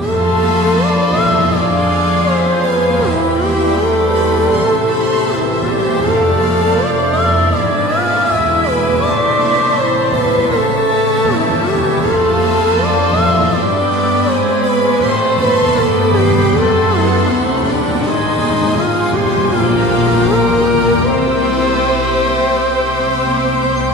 で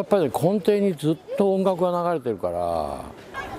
やっぱり根底にずっと音楽が流れてるから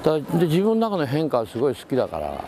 だで自分の中の変化はすごい好きだから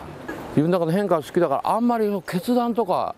自分の中の変化は好きだからあんまり決断とか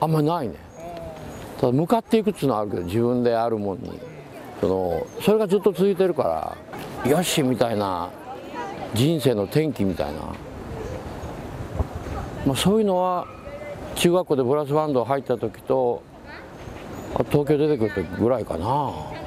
あんまりないね。ただ向かっていくっていうのはあるけど自分であるもんに。そのそれがずっと続いてるからよしみたいな人生の転機みたいな、まあ、そういうのは中学校でブラスバンド入った時と東京出てくる時ぐらいかな。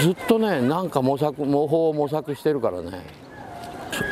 ずっとねなんか模索模倣を模索してるからね。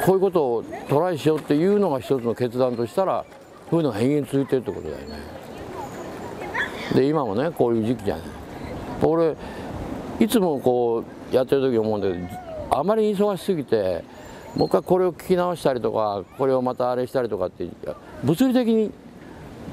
こういうことをトライしようっていうのが一つの決断としたらそういうのが延々続いてるってことだよね。で今もねこういう時期じゃない。俺いつもこうやってる時思うんだけどあまり忙しすぎてもう一回これを聞き直したりとかこれをまたあれしたりとかって物理的に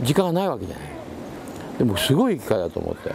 時間がないわけじゃない。でもすごい機会だと思って。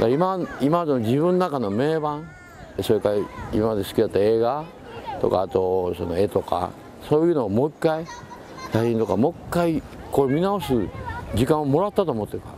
今今までの自分の中の名盤それから今まで好きだった映画とかあとその絵とかそういうのをもう一回写真とかもう一回これ見直す時間をもらったと思ってるか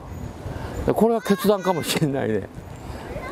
ら。これは決断かもしれないね。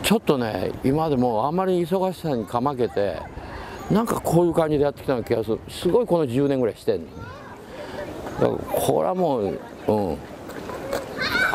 ちょっとね今でもあんまり忙しさにかまけてなんかこういう感じでやってきたような気がする。すごいこの10年ぐらいしてんの。だからこれはもううん。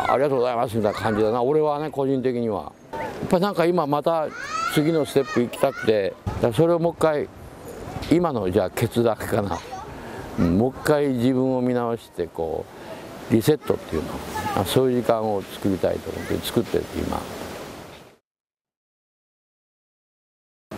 ありがとうございますみたいな感じだな。俺はね個人的には。やっぱなんか今また次のステップ行きたくてそれをもう一回今のじゃあ決断かな、もう一回自分を見直してこうリセットっていうの。そういう時間を作りたいと思って作ってる今。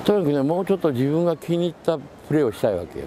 とにかくねもうちょっと自分が気に入ったプレーをしたいわけよ。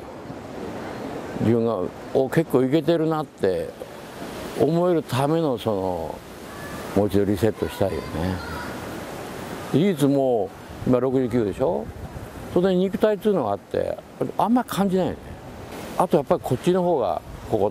自分がお結構いけてるなって思えるためのそのもう一度リセットしたいよね。事実もう今69でしょ？当然肉体っていうのがあってあんまり感じないよね。あとやっぱりこっちの方がここ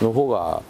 との方が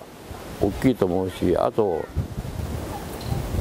大きいと思うしあと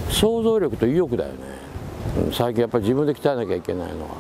想像力と意欲だよね。最近やっぱり自分で鍛えなきゃいけないのは。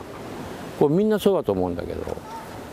これみんなそうだと思うんだけど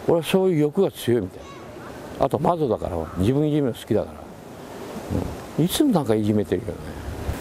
俺はそういう欲が強いみたい。あとマゾだから自分いじめ好きだから、いつもなんかいじめてるよね。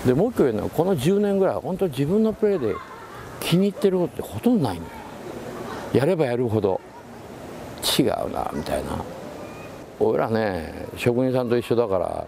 でもう一個言うのはこの10年ぐらい本当自分のプレーで気に入ってることってほとんどないんだよ。やればやるほど違うなみたいな。俺らね職人さんと一緒だから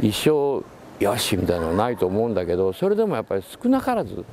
一生よしみたいなのはないと思うんだけどそれでもやっぱり少なからず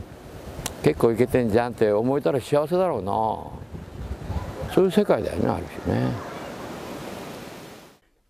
結構いけてんじゃんって思えたら幸せだろうな。そういう世界だよねある種ね。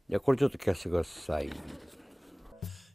いやこれちょっと聞かせてください。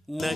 長い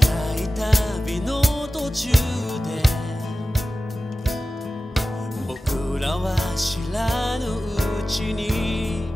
旅の途中で僕らは知らぬうちに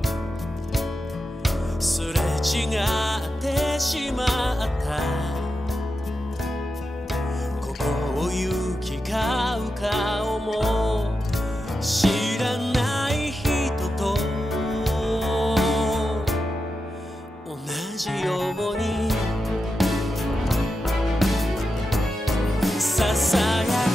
すれ違ってしまった。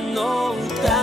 ま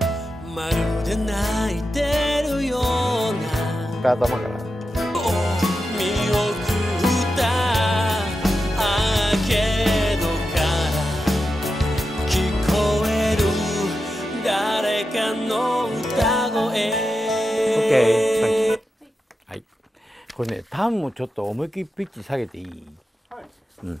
これねタンもちょっと思いっきりピッチ下げていい？はい。うん。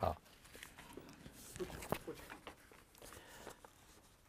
あ。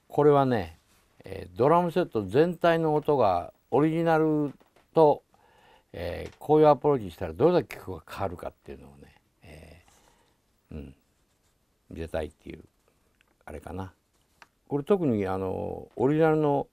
これはね、えードラムセット全体の音がオリジナルと、えーこういうアプローチしたらどれだけ曲が変わるかっていうのをね、えーうん。見せたいっていうあれかな。これ特にあのオリジナルの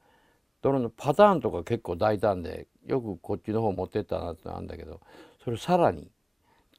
ドラムのパターンとか結構大胆でよくこっちの方持ってったなってのあるんだけどそれをさらに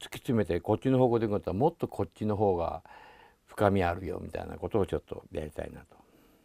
突き詰めてこっちの方向でいくんだったらもっとこっちの方が深みあるよみたいなことをちょっとやりたいなと。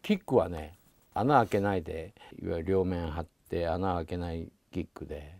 キックはね穴開けないでいわゆる両面張って穴開けないキックで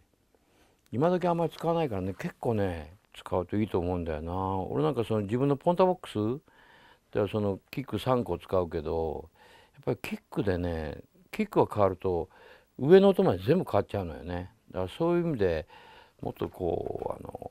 今時あんまり使わないからね結構ね使うといいと思うんだよな俺なんかその自分のポンタボックスではそのキック3個使うけどやっぱりキックでねキックが変わると上の音まで全部変わっちゃうのよね。だからそういう意味でもっとこうあの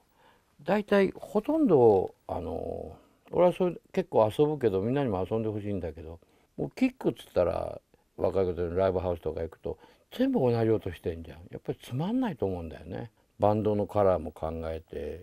大体ほとんどあの俺はそれ結構遊ぶけどみんなにも遊んでほしいんだけどもうキックっつったら若い子でライブハウスとか行くと全部同じ音してんじゃん。やっぱりつまんないと思うんだよね。バンドのカラーも考えて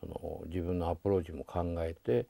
その自分のアプローチも考えて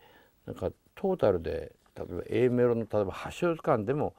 なんかトータルで例えば A メロの例えば8小間でも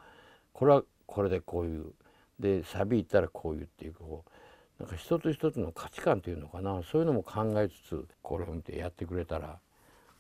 これはこれでこういう。でサビいったらこういうっていうこうなんか一つ一つの価値観っていうのかな。そういうのも考えつつこれを見てやってくれたら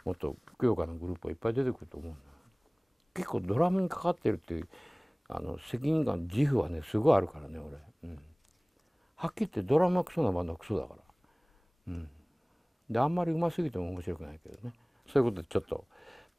もっとふくよかなグループがいっぱい出てくると思うの結構ドラムにかかってるっていうあの責任感自負はねすごいあるからね俺、うん、はっきり言ってドラムはクソなバンドはクソだから、うん、であんまりうますぎても面白くないけどね。そういうことでちょっと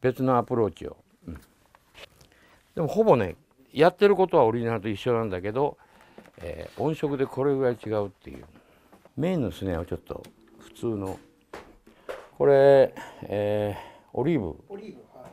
別のアプローチを、うん、でもほぼねやってることはオリジナルと一緒なんだけど、えー音色でこれぐらい違うっていう。メインのスネアはちょっと普通の。これ、えーオリーブ。オリーブはい。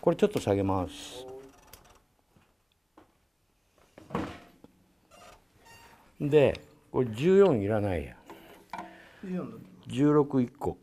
これちょっと下げます。でこれ14いらないや。14度161個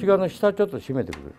内側の下ちょっと締めてくれる。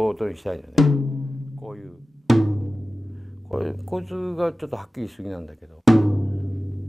いう音にしたいんだよね。こういう。これこいつがちょっとはっきりしすぎなんだけど。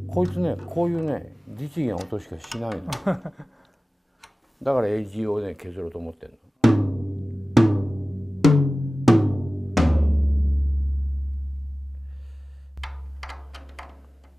こいつねこういうね実技な音しかしないの。だから AG をね削ろうと思ってんの。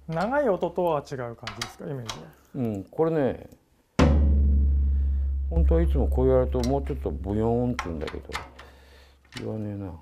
長い音とは違う感じですか？イメージは。うんこれね本当はいつもこう言われるともうちょっとブヨーンって言うんだけど言わねえな。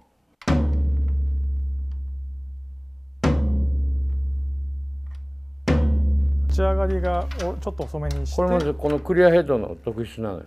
仕上がりがちょっと遅めにしてこれまずこのクリアヘッドの特質なのよ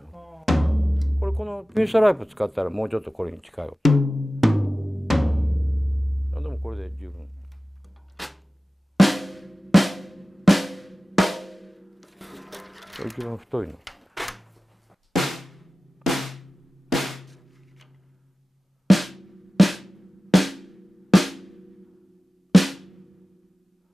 これこのピンストライプ使ったらもうちょっとこれに近いわでもこれで十分一番太いの。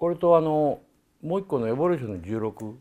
これとあのもう一個の「エボリューションの16」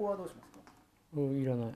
ここはどうしますか？うんいらない。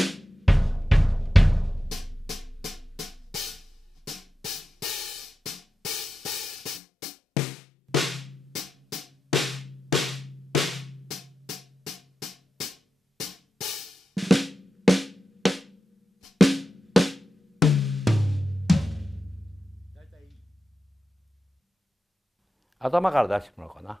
頭から出してもらおうかな。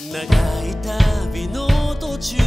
長い旅の途中で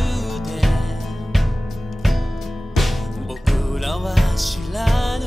僕らは知らぬ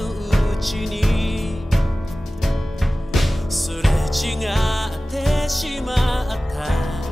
うちにすれ違ってしまった。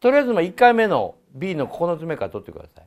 とりあえずまあ1回目の B の9つ目から取ってください。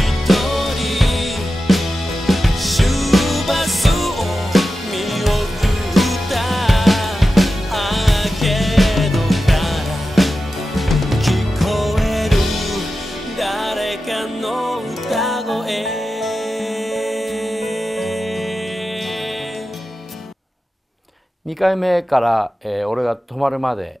2回目から、えー、俺が止まるまで、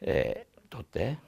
えー、撮って。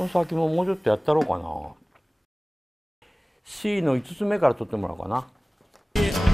この先ももうちょっとやったろうかな C の5つ目から取ってもらおうかな。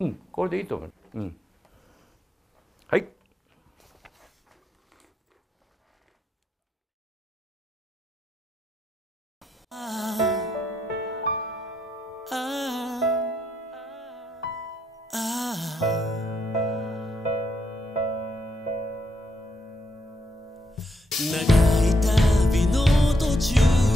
うん、これでいいと思う。うん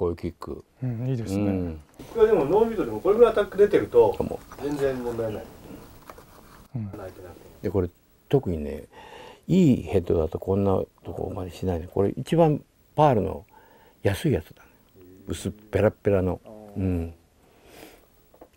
こういうキック、うん、いいですね、うん、これでもノーミュートでもこれぐらいアタック出てるとも。全然問題ない。うん。でこれ特にねいいヘッドだとこんなとこまでしないね。これ一番パールの安いやつだね。薄っペラッペラの。うん。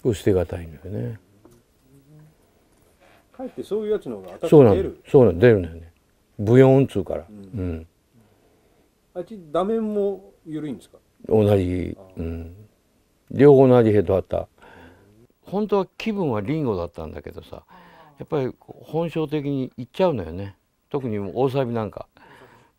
これ捨てがたいんだよね。かえってそういうやつの方がアタそうなんだック出る。そうなんだ出るんだよね。ブヨーンっつうから、うん。あっち画面も緩いんですか？同じ、うん、両方同じヘッドあった。本当は気分はリンゴだったんだけどさやっぱり本性的にいっちゃうのよね。特に大サビなんか。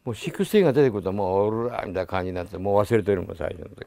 もう16が出てくるともうオラーみたいな感じになってもう忘れてるもん最初の時、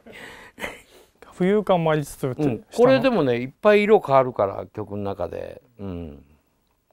浮遊感もありつつ、うん、これでももねいっぱい色変わるから曲の中で、うん、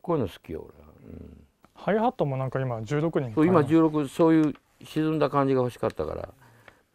こういうの好きよ俺は、うん。ハイハットもなんか今16人そう今16そういう沈んだ感じが欲しかったから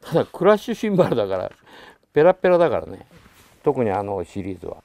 ただクラッシュシンバルだからペラペラだからね。特にあのシリーズは。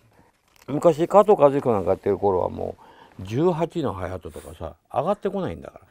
昔加藤和彦なんかやってる頃はもう18のハイハットとかさ上がってこないんだか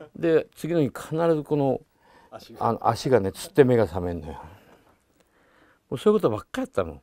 ら。で次の日必ずこの足が。あの足がねつって目が覚めんのよ。もうそういうことばっかりやったもん。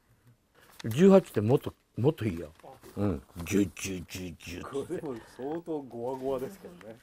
18ってもっともっといいよ。うん。10101010これでも相当ゴワゴワですけどね。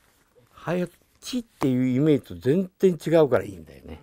ハイハットチっていうイメージと全然違うからいいんだよね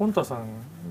ポンタさん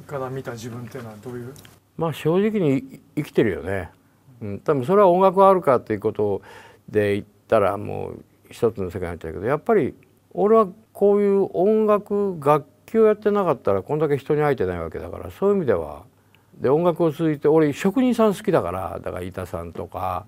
から見た自分っていうのはどういう？まあ正直に生きてるよね、うん、多分それは音楽あるかっていうことで言ったらもう一つの世界になっちゃうけどやっぱり俺はこういう音楽楽器をやってなかったらこんだけ人に会えてないわけだからそういう意味では。で音楽を通じて俺職人さん好きだからだから板さんとか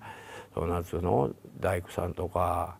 その夏の？大工さんとか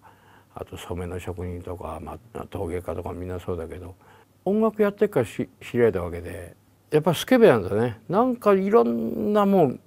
あと染めの職人とか、まあ、陶芸家とかみんなそうだけど音楽やってから知り合えたわけでやっぱスケベなんだね。なんかいろんなもん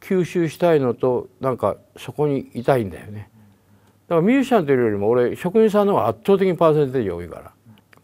吸収したいのとなんかそこにいたいんだよね。だからミュージシャンというよりも俺職人さんの方が圧倒的にパーセンテージ多いか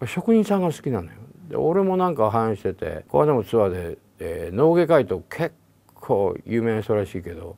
ら。職人さんが好きなのよ。で俺もなんか話しててこの間もツアーで、えー農芸会と結構有名な人らしいけど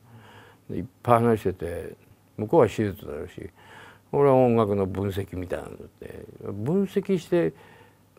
いっぱい話してて向こうは手術だろうし俺は音楽の分析みたいなのって分析して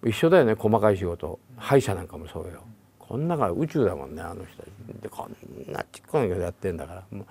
一緒だよね細かい仕事。歯医者なんかもそうよ。こんなが宇宙だもんねあの人でこんなちっこいのやってんだから。も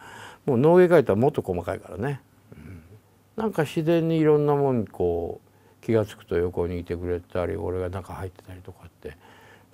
うもう農芸界とはもっと細かいからね、うん。なんか自然にいろんなもんにこう気が付くと横にいてくれたり俺が中入ってたりとかって。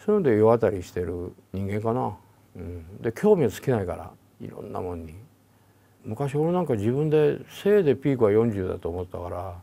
そういうので世渡りしてる人間かな、うん、で興味は尽きないからいろんなもんに。昔俺なんか自分でせいでピークは40だと思ったから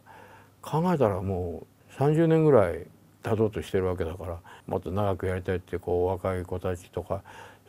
考えたらもう30年ぐらい経とうとしてるわけだからもっと長くやりたいってこう若い子たちとか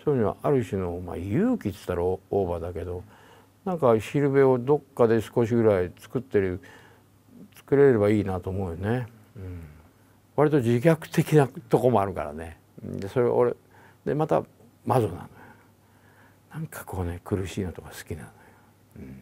そういうのはある種の、まあ、勇気っつったらオーバーだけどなんかしるべをどっかで少しぐらい作ってる作れればいいなと思うよね。うん、割と自虐的なとこもあるからね。でそれ俺でまたマゾなのよ。なんかこうね苦しいのとか好きなのよ。うん、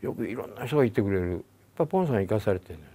よくいろんな人が言ってくれるやっぱポンさん生かされてるのよ。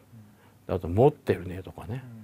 あと持ってるねとかね。うん、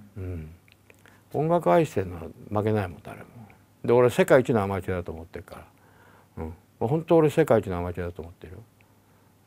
音楽愛してるのは負けないもん誰も。で俺世界一のアマチュアだと思ってるから。うん。本当俺世界一のアマチュアだと思ってるよ、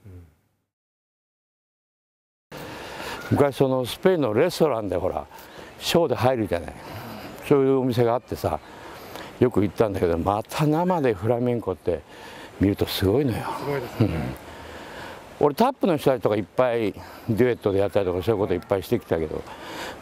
うん、昔そのスペインのレストランでほらショーで入るじゃない。そういうお店があってさよく行ったんだけどまた生でフラメンコって見るとすごいのよ。すごいですね、俺タップの人たちとかいっぱいデュエットでやったりとかそういうこといっぱいしてきたけど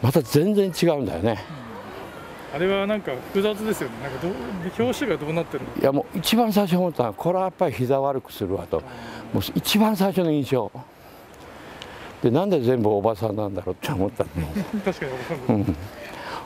また全然違うんだよね、あれはなんか複雑ですよね。なんかどう表紙がどうなってるの？いやもう一番最初思ったのはこれはやっぱり膝悪くするわと。もう一番最初の印象。でなんで全部おばさんなんだろうって思ったの 確かにわかん。ないうん。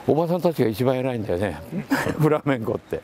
おばさんたちが一番偉いんだよね。フラメンコって。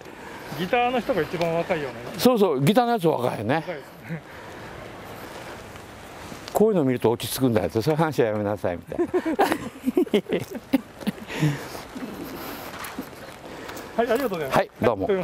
ギターの人が一番若いよね。そうそうギターのやつ若いよねこういうの見ると落ち着くんだよ。ってそういう話はやめなさいみたいな。はいありがとうございます。はいどうも。はい。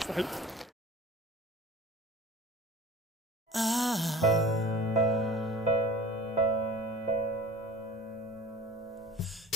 ああ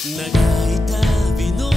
長い旅の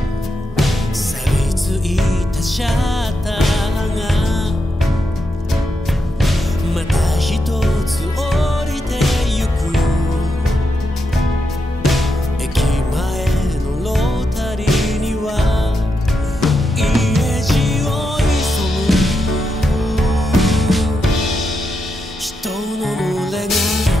我的梦里。